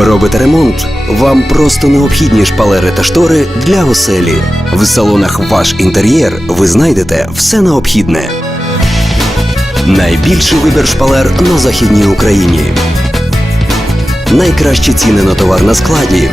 Робите ремонт? Вам просто необхідні шпалери та штори для оселі. В салонах ваш інтер'єр ви знайдете все необхідне. Найбільший вибір шпалер на Західній Україні. Найкращі ціни на товар на складі.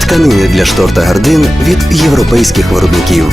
Тканини для штор та гардин від європейських виробників.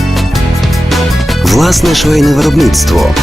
Власне швейне виробництво.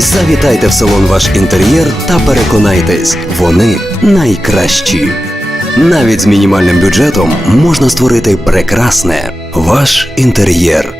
Завітайте в салон ваш інтер'єр та переконайтесь, вони найкращі. Навіть з мінімальним бюджетом можна створити прекрасне ваш інтер'єр.